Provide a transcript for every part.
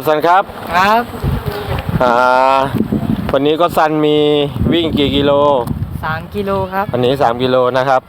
ก็สันครับครับอ่าวันนี้ก็สันมีวิ่งกี่กิโลสามกิโลครับวันนี้ 3 กิโลนะครับ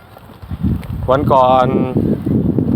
วันก่อน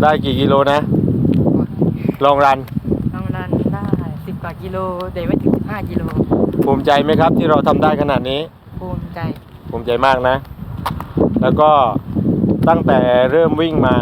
ได้กี่กิโลนะ ลองรันน้องรันได้สิบกว่ากิโลแต่ไม่ถึงสิบห้ากิโลภูมิใจไหมครับที่เราทำได้ขนาดนี้ ภูมิใจภูมิใจมากนะ แล้วก็ตั้งแต่เริ่มวิ่งมา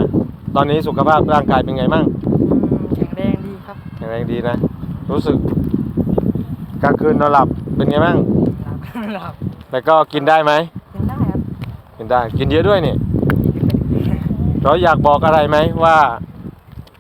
ตอนนี้สุขภาพร่างกายเป็นไงมั่งอืมแข็งแรงดีครับ แข็งแรงดีนะ รู้สึกกลางคืนนอนหลับเป็นไงมั่งหลับแล้วก็กินได้ไหมกินได้ครับกินได้กินเยอะด้วยนี่เราอยากบอกอะไรไหมว่า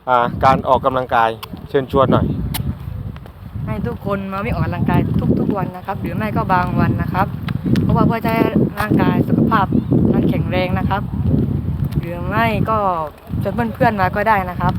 อ่าการออกกำลังกายเชิญชวนหน่อย ให้ทุกคนมาวิ่งออกกำลังกายทุกๆวันนะครับ หรือไม่ก็บางวันนะครับ เพราะว่าเพื่อจะให้ร่างกายสุขภาพมันแข็งแรงนะครับ หรือไม่ก็ชวนเพื่อนๆมาก็ได้นะครับ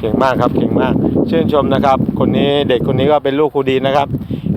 เก่งมากครับเก่งมากชื่นชมนะครับ คนนี้เด็กคนนี้ก็เป็นลูกครูดีนะครับ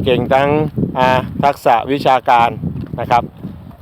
เก่งทั้งทักษะวิชาการนะครับ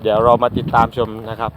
เดี๋ยวเรามาติดตามชมนะครับ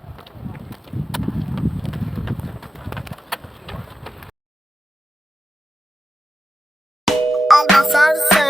Alba Salsa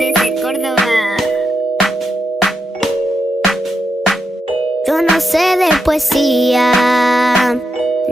desde Córdoba. Yo no sé de poesía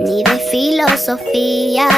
ni de filosofía.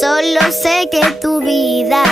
Solo sé que tu vida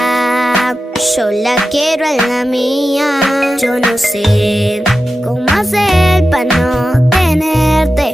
yo la quiero en la mía. Yo no sé cómo hacer para no tenerte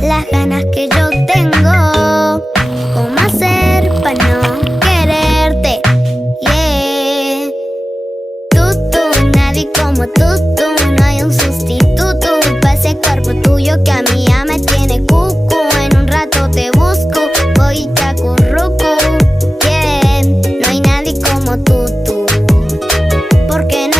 las ganas que yo tengo.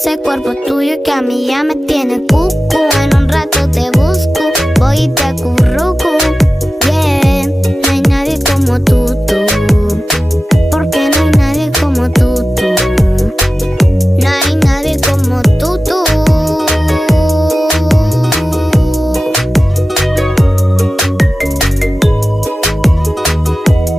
Ese cuerpo tuyo que a mí ya me tiene cucu. En un rato te busco, voy y te acurruco.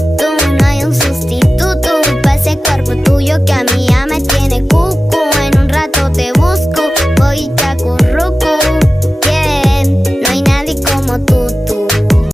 todo.